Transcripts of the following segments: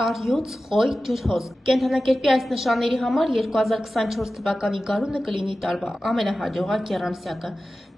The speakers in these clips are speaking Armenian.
Առյուծ, խոյ, ջրհոս։ Կենթանակերպի այս նշանների համար 2024 թվականի գարունը կլինի տարվա ամենահաջողակ երամսյակը։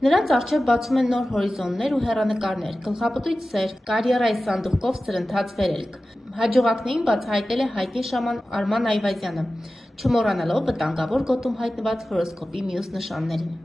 Նրանց առջև բացում են նոր հորիզոններ ու հեռանկարներ, գլխապտույտ սեր, կարիերայի սանդուղքով սրընթաց վերելք։ Հաջողակներին բացահայտել է հայտնի շաման Արման Այվազյանը, չմոռանալով վտանգավոր գոտում հայտնված հորոսկոպի մյուս նշաններին։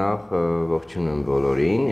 Նախ ողջունում բոլորին,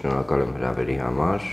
շնորհակալ եմ հրավերի համար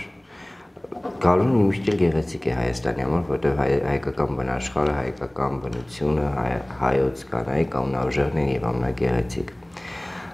Գարունը միշտ էլ գեղեցիկ է Հայաստանի համար, որտեղ հայ, հայկական բնաշխարհը, հայկական բնությունը, հայ, հայոց կանայք ամենաուժեղն եւ ամենագեղեցիկ։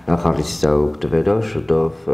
Նախարարից օգտվելով շուտով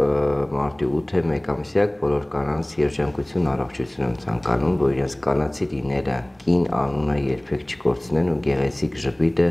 մարտի 8-ը մեկ ամսյակ բոլոր կանանց երջանկություն առողջություն եմ ցանկանում, որ իրենց կանացի լինելը, կին անունը երբեք չկորցնեն ու գեղեցիկ ժպիտը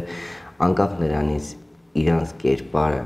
անկախ նրանից իրանց կերպարը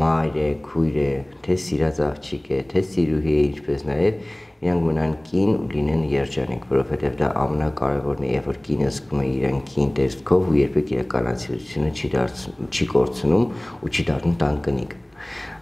մայր է, քույր է, թե սիրած աղջիկ է, թե սիրուհի է, ինչպես նաև իրանք մնան կին ու լինեն երջանիկ, որովհետև դա ամենակարևորն է, երբ որ կինը զգում է իրեն կին տեսքով ու երբեք իր կանացիությունը չի դարձնում, չի կորցնում ու չի դառնում տանկնիկ։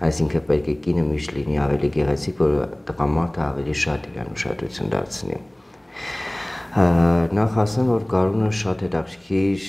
Այսինքն պետք է կինը միշտ լինի ավելի գեղեցիկ, որ տղամարդը ավելի շատ իրան ուշադրություն դարձնի։ Նախ ասեմ, որ գարունը շատ հետաքրքիր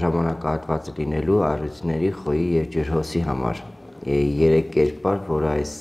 ժամանակահատված լինելու առյուծների խոյի եւ ջրհոսի համար։ Երեք կերպար, որ այս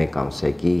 մեկ ամսեկի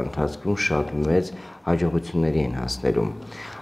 ընթացքում շատ մեծ հաջողությունների են հասնելու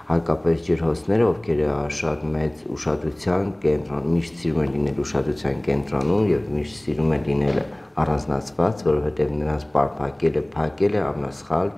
հատկապես ջրհոսները, ովքեր շատ մեծ ուշադրության կենտրոն, միշտ սիրում են լինել ուշադրության կենտրոնում եւ միշտ սիրում են լինել առանձնացված, որովհետեւ նրանց պարփակելը, փակելը ամենասխալ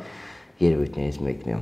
երևույթներից մեկն է։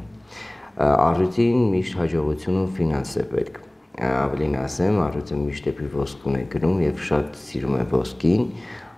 Առյուծին միշտ հաջողություն ու ֆինանս է պետք ավելին ասեմ, առյուծը միշտ դեպի ոսկուն է գնում եւ շատ սիրում է ոսկին,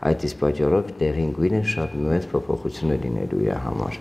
Այդ իսկ պատճառով տեղին գույնը շատ մեծ փոփոխություն է լինելու իր համար։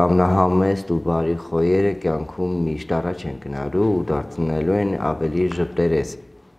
Ամնահամեստ ու բարի խոյերը կյանքում միշտ առաջ են գնալու ու դարձնելու են ավելի ժպտերես,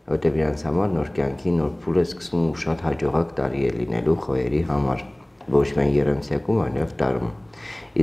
որտեղ իրանց համար նոր կյանքի նոր փուլ է սկսվում ու շատ հաջողակ տարի է լինելու խոյերի համար ոչ միայն երամսյակում, այլև տարում։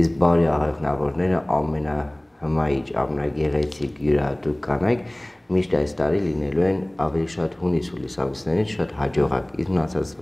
Իսկ բարի աղեղնավորները ամենահմայիչ, ամենագեղեցիկ յուրահատուկ կանայք միշտ այս տարի լինելու են ավելի շատ հունիս ու լիսամիսներից շատ հաջողակ։ Իսկ մնացած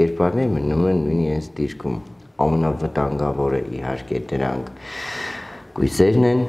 կերպարները մնում են նույն իրենց դիրքում։ Ամենավտանգավորը իհարկե դրանք գույսերն են,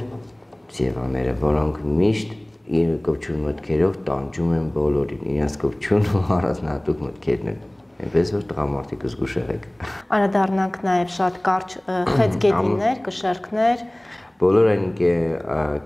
ձևաները, որոնք միշտ իր կոչուն մտքերով տանջում են բոլորին, իրենց կոչուն ու առանձնահատուկ մտքերն են այնպես որ տղամարդիկ զգուշ եղեք։ Անդառնանք նաև շատ կարճ խեցգետիններ, կշերքներ, Բոլոր այն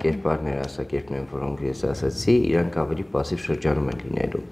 կերպարները, ասակերպները, որոնք ես ասացի, իրանք ավելի пассив շրջանում են լինելու,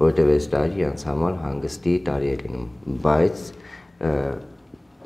որովհետև այս տարի իրանց համար հանգստի տարի է լինում, բայց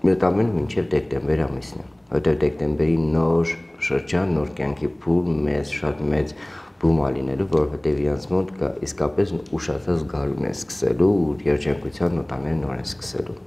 մտամեն մինչև դեկտեմբեր ամիսն է, որովհետև դեկտեմբերի նոր շրջան, նոր կյանքի փուլ, մեծ շատ մեծ բում է լինելու, որովհետև իրանց մոտ իսկապես ուշացած գարուն է սկսելու ու երջանկության նոտաները նոր են սկսելու։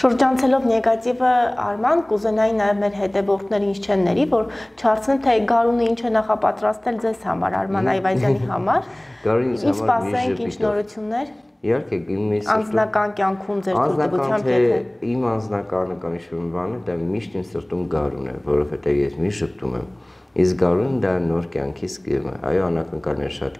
Շրջանցելով նեգատիվը Արման, կուզենայի նաև մեր հետևորդներին ինչ չեն ների, որ չարցնեն թե Գարունը ինչ է նախապատրաստել ձեզ համար, Արման Այվազյանի համար։ Գարունի համար ինչ սպասենք, ինչ նորություններ։ Իհարկե, իմիս անձնական կյանքում ձեր թույլտվությամբ եթե իմ անձնականը կամ ինչ-որ բանը դա միշտ իմ սրտում գարուն է, որովհետև ես միշտ շփտում եմ։ Իսկ գարունը դա նոր կյանքի սկիզբը։ Այո, անակնկալներ շատ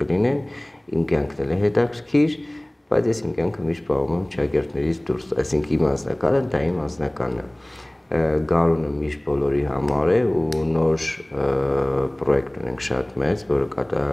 կլինեն, իմ կյանքն էլ է հետաքրքիր, բայց ես իմ կյանքը միշտ պահում եմ ճագերտներից դուրս, այսինքն իմ անձնականը դա իմ անձնականն է գարունը միշտ բոլորի համար է ու նոր պրոյեկտ ունենք շատ մեծ, որը կատա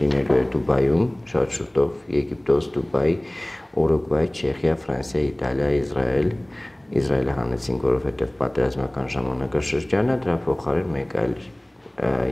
լինելու է Դուբայում, շատ շուտով Եգիպտոս, Դուբայ, Ուրուգվայ, Չեխիա, Ֆրանսիա, Իտալիա, Իսրայել Իսրայելը հանեցինք, որովհետև պատերազմական ժամանակաշրջանը դրա փոխարեն մեկ այլ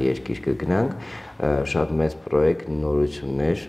երկիր կգնանք, շատ մեծ պրոյեկտ, նորություններ,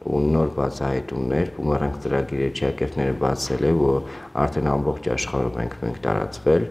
ու նոր բացահայտումներ, բումերանք ծրագիրը ճակերտները բացել է, որ արդեն ամբողջ աշխարհում ենք մենք տարածվել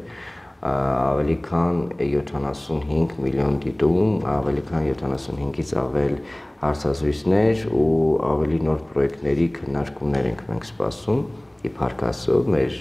ավելի քան 75 միլիոն դիտում, ավելի քան 75-ից ավել հարցազրույցներ ու ավելի նոր պրոյեկտների քննարկումներ ենք մենք սպասում իբարկասով մեր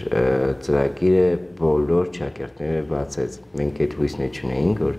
ծրագիրը բոլոր ճակերտները բացեց։ Մենք այդ հույսն չունեինք, որ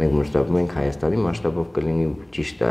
մենք մշտաբում ենք Հայաստանի մասշտաբով կլինի ճիշտ է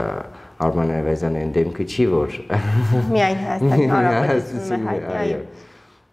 Արման Այվազյանը այն դեմքը չի, որ միայն Հայաստանի Հանրապետությունում է հայտնի, այո։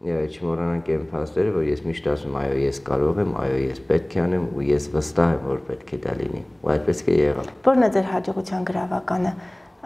Եվ չմոռանանք այն փաստերը, որ ես միշտ ասում այո, ես կարող եմ, այո, ես պետք է անեմ ու ես վստահ եմ, որ պետք է դա լինի։ Ու այդպես է եղավ։ Ո՞րն է ձեր հաջողության գրավականը?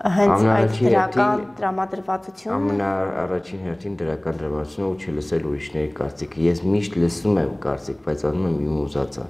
Հենց այդ դրական դրամատրվածություն ամենա առաջին հերթին դրական դրամատուրգությունը ու չլսել ուրիշների կարծիքը ես միշտ լսում եմ կարծիք բայց անում եմ իմ ուզածը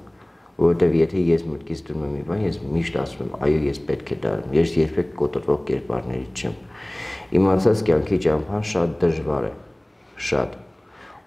որովհետև եթե ես մտքից դնում եմ մի բան, ես միշտ ասում եմ, այո, ես պետք է դա արեմ։ Ես երբեք կոտրվող կերպարներից չեմ։ Իմացած կյանքի ճամփան շատ դժվար է, շատ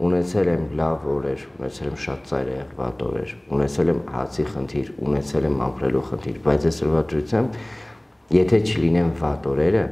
ունեցել եմ լավ օրեր, ունեցել եմ շատ ծայրահեղ վատ օրեր, ունեցել եմ հացի խնդիր, ունեցել եմ ապրելու խնդիր, բայց այս ուրվատրությամբ եթե չլինեն վատ օրերը,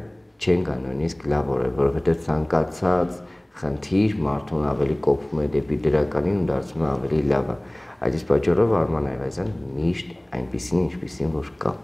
չեն գա նույնիսկ լավ օրեր, որովհետև ցանկացած խնդիր մարդուն ավելի կոփում է դեպի դրականին ու դարձնում է ավելի լավը։ Այդ իսկ պատճառով Արման Այվազյան միշտ այնպեսին ինչպեսին որ կա։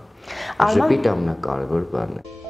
Արման Ժպիտ ամենակարևոր բանն է։